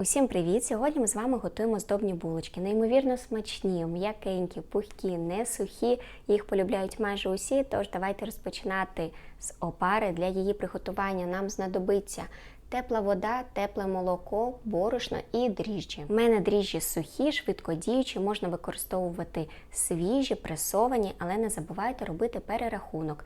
Усім привіт! Сьогодні ми з вами готуємо здобні булочки. Неймовірно смачні, м'якенькі, пухкі, не сухі. Їх полюбляють майже усі. Тож давайте розпочинати з опари. Для її приготування нам знадобиться тепла вода, тепле молоко, борошно і дріжджі. У мене дріжджі сухі, швидкодіючі, можна використовувати свіжі, пресовані, але не забувайте робити перерахунок.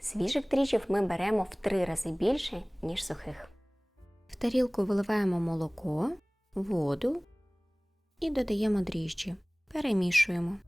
Свіжих дріжджів ми беремо в три рази більше, ніж сухих. В тарілку виливаємо молоко, воду і додаємо дріжджі. Перемішуємо.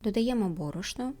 Додаємо борошно,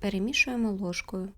перемішуємо ложкою.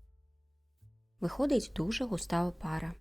Виходить дуже густа опара.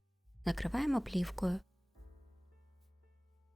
Накриваємо плівкою.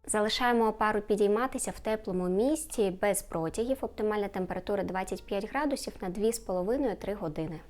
Залишаємо опару підійматися в теплому місці без протягів. Оптимальна температура 25 градусів на 2,5-3 години.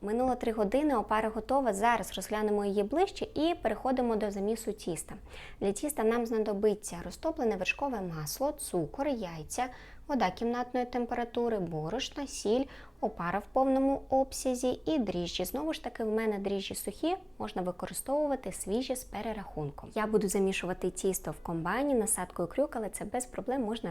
Минуло 3 години, опара готова. Зараз розглянемо її ближче і переходимо до замісу тіста. Для тіста нам знадобиться розтоплене вершкове масло, цукор, яйця, вода кімнатної температури, борошно, сіль, опара в повному обсязі і дріжджі. Знову ж таки, в мене дріжджі сухі, можна використовувати свіжі з перерахунком. Я буду замішувати тісто в комбайні насадкою крюк, але це без проблем можна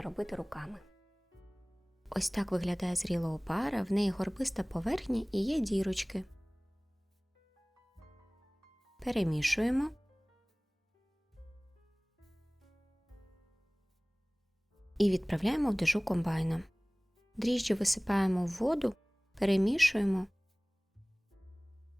робити руками. Ось так виглядає зріла опара, в неї горбиста поверхня і є дірочки. Перемішуємо. І відправляємо в дежу комбайна. Дріжджі висипаємо в воду, перемішуємо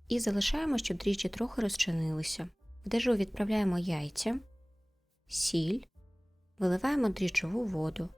і залишаємо, щоб дріжджі трохи розчинилися. В дежу відправляємо яйця, сіль, виливаємо дріжджову воду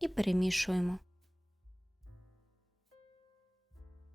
і перемішуємо.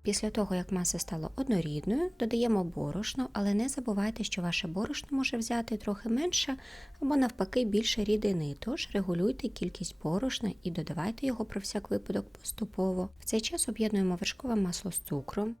Після того, як маса стала однорідною, додаємо борошно, але не забувайте, що ваше борошно може взяти трохи менше або навпаки більше рідини, тож регулюйте кількість борошна і додавайте його про всяк випадок поступово. В цей час об'єднуємо вершкове масло з цукром.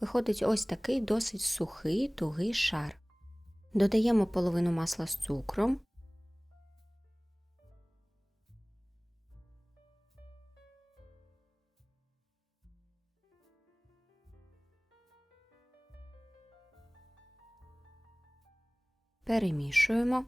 Виходить ось такий досить сухий, тугий шар. Додаємо половину масла з цукром. Перемішуємо.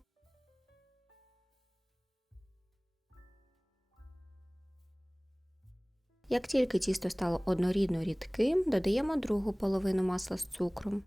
Як тільки тісто стало однорідно рідким, додаємо другу половину масла з цукром.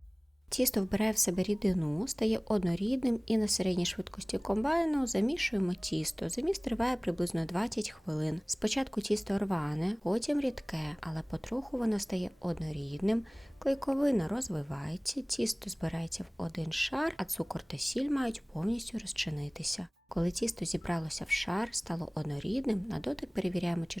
Тісто вбирає в себе рідину, стає однорідним і на середній швидкості комбайну замішуємо тісто. Заміс триває приблизно 20 хвилин. Спочатку тісто рване, потім рідке, але потроху воно стає однорідним, клейковина розвивається, тісто збирається в один шар, а цукор та сіль мають повністю розчинитися. Коли тісто зібралося в шар, стало однорідним, на дотик перевіряємо, чи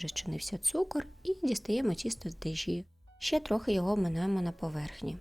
розчинився цукор, і дістаємо тісто з дежі. Ще трохи його минаємо на поверхні.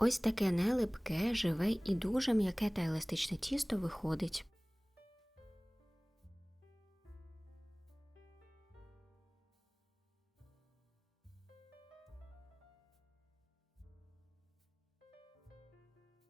Ось таке нелипке, живе і дуже м'яке та еластичне тісто виходить.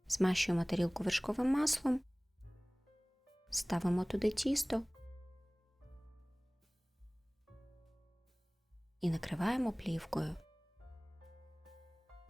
Змащуємо тарілку вершковим маслом, ставимо туди тісто і накриваємо плівкою.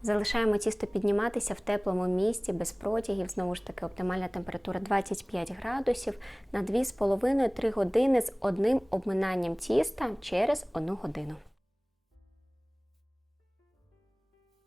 Залишаємо тісто підніматися в теплому місці без протягів. Знову ж таки, оптимальна температура 25 градусів на 2,5-3 години з одним обминанням тіста через 1 годину.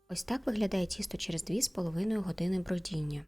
Ось так виглядає тісто через 2,5 години бродіння.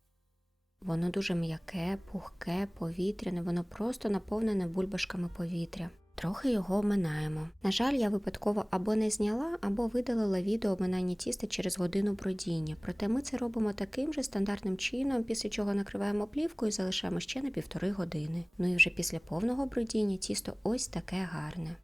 Воно дуже м'яке, пухке, повітряне, воно просто наповнене бульбашками повітря. Трохи його оминаємо. На жаль, я випадково або не зняла, або видалила відео оминання тіста через годину бродіння. Проте ми це робимо таким же стандартним чином, після чого накриваємо плівкою і залишаємо ще на півтори години. Ну і вже після повного бродіння тісто ось таке гарне.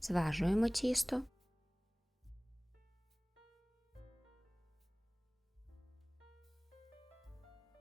Зважуємо тісто.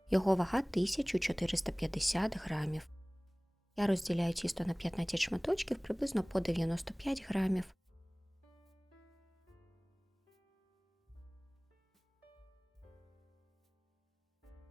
Його вага 1450 грамів. Я розділяю тісто на 15 шматочків приблизно по 95 грамів.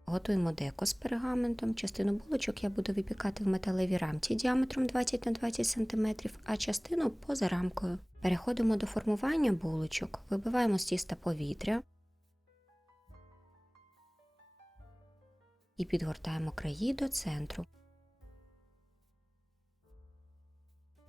Готуємо деко з пергаментом. Частину булочок я буду випікати в металевій рамці діаметром 20х20 см, а частину поза рамкою. Переходимо до формування булочок, вибиваємо з тіста повітря і підгортаємо краї до центру.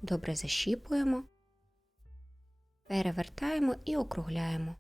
Добре защіпуємо, перевертаємо і округляємо.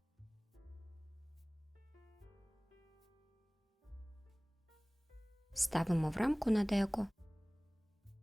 Ставимо в рамку на деко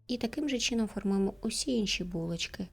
і таким же чином формуємо усі інші булочки.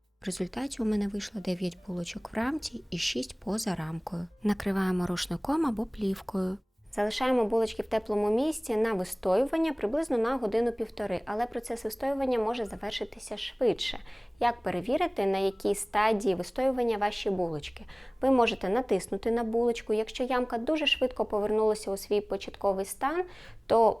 Результаті у мене вийшло 9 булочок в рамці і 6 поза рамкою. Накриваємо рушником або плівкою. Залишаємо булочки в теплому місці на вистоювання приблизно на годину-півтори, але процес вистоювання може завершитися швидше. Як перевірити, на якій стадії вистоювання ваші булочки? Ви можете натиснути на булочку. Якщо ямка дуже швидко повернулася у свій початковий стан, то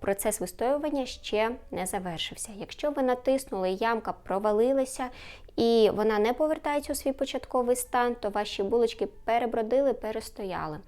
процес вистоювання ще не завершився. Якщо ви натиснули, ямка провалилася і вона не повертається у свій початковий стан, то ваші булочки перебродили, перестояли.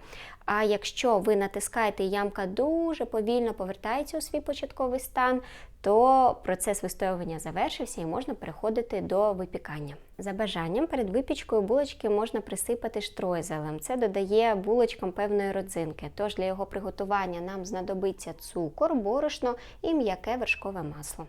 А якщо ви натискаєте, ямка дуже повільно повертається у свій початковий стан, то процес вистоювання завершився і можна переходити до випікання. За бажанням перед випічкою булочки можна присипати штройзелем. Це додає булочкам певної родзинки. Тож для його приготування нам знадобиться цукор, борошно і м'яке вершкове масло.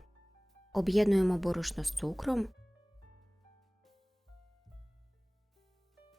Об'єднуємо борошно з цукром.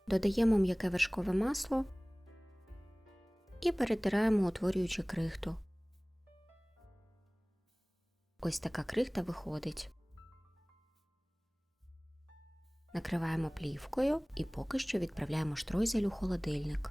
Додаємо м'яке вершкове масло і перетираємо, утворюючи крихту. Ось така крихта виходить. Накриваємо плівкою і поки що відправляємо штройзель у холодильник.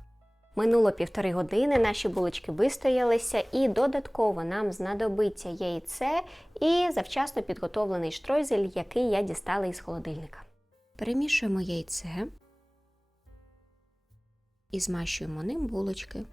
Минуло півтори години, наші булочки вистоялися, і додатково нам знадобиться яйце і завчасно підготовлений штройзель, який я дістала із холодильника. Перемішуємо яйце і змащуємо ним булочки.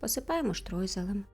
Посипаємо штройзелем.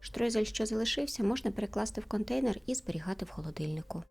Штройзель, що залишився, можна перекласти в контейнер і зберігати в холодильнику.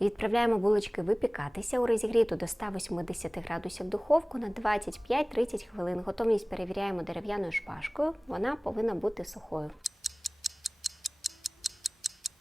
Відправляємо булочки випікатися у розігріту до 180 градусів духовку на 25-30 хвилин. Готовність перевіряємо дерев'яною шпажкою. Вона повинна бути сухою.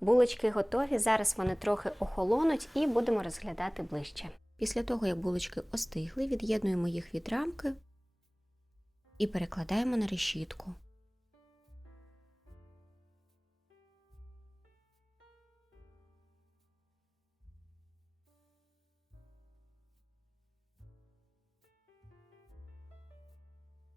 Булочки готові. Зараз вони трохи охолонуть і будемо розглядати ближче. Після того, як булочки остигли, від'єднуємо їх від рамки і перекладаємо на решітку.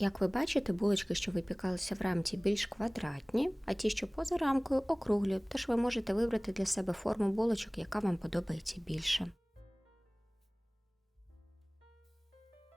Як ви бачите, булочки, що випікалися в рамці, більш квадратні, а ті, що поза рамкою, округлі, тож ви можете вибрати для себе форму булочок, яка вам подобається більше.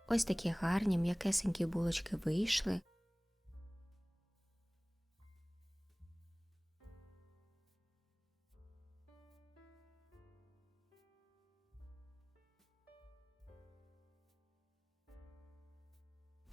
Ось такі гарні м'якесенькі булочки вийшли.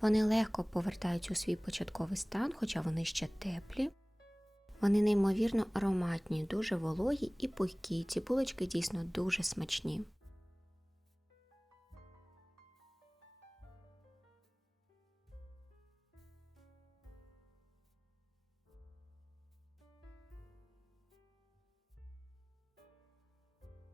Вони легко повертаються у свій початковий стан, хоча вони ще теплі. Вони неймовірно ароматні, дуже вологі і пухкі. Ці булочки дійсно дуже смачні.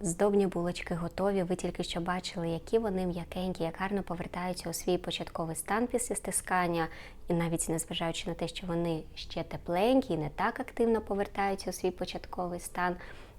Здобні булочки готові. Ви тільки що бачили, які вони м'якенькі, як гарно повертаються у свій початковий стан після стискання, і навіть незважаючи на те, що вони ще тепленькі і не так активно повертаються у свій початковий стан.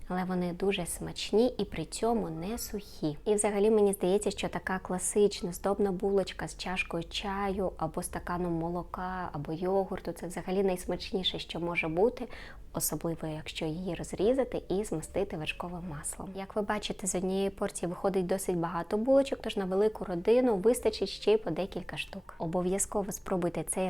але вони дуже смачні і при цьому не сухі. І взагалі мені здається, що така класична здобна булочка з чашкою чаю або стаканом молока, або йогурту це взагалі найсмачніше, що може бути, особливо якщо її розрізати і змастити вершковим маслом. Як ви бачите, з однієї порції виходить досить багато булочок, тож на велику родину вистачить ще й по декілька штук. Обов'язково спробуйте цей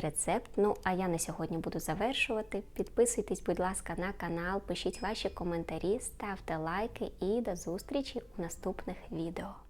рецепт. Ну а я на сьогодні буду завершувати. Підписуйтесь, будь ласка, на канал, пишіть ваші коментарі, ставте лайки і до зустрічі у наступних відео.